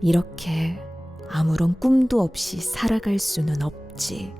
이렇게 아무런 꿈도 없이 살아갈 수는 없지.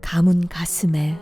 가문 가슴에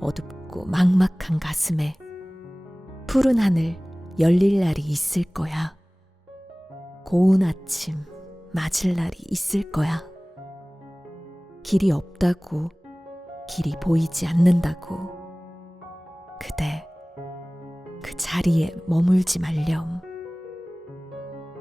어둡고 막막한 가슴에 푸른 하늘 열릴 날이 있을 거야. 고운 아침 맞을 날이 있을 거야. 길이 없다고 길이 보이지 않는다고 그대 그 자리에 머물지 말렴.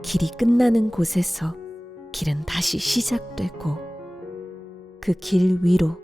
길이 끝나는 곳에서 길은 다시 시작되고 그 길 위로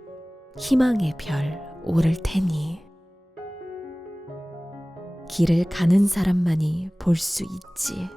희망의 별 오를 테니 길을 가는 사람만이 볼 수 있지.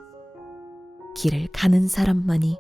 길을 가는 사람만이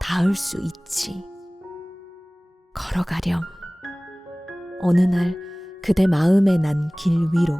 닿을 수 있지. 걸어가렴. 어느 날 그대 마음에 난 길 위로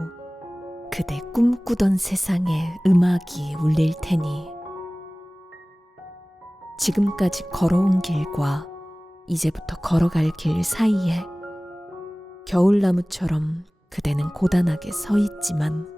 그대 꿈꾸던 세상에 음악이 울릴 테니 지금까지 걸어온 길과 이제부터 걸어갈 길 사이에 겨울나무처럼 그대는 고단하게 서 있지만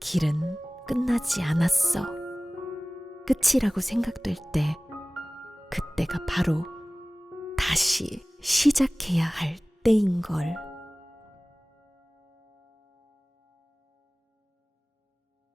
길은 끝나지 않았어. 끝이라고 생각될 때 그때가 바로 다시 시작해야 할 때인 걸.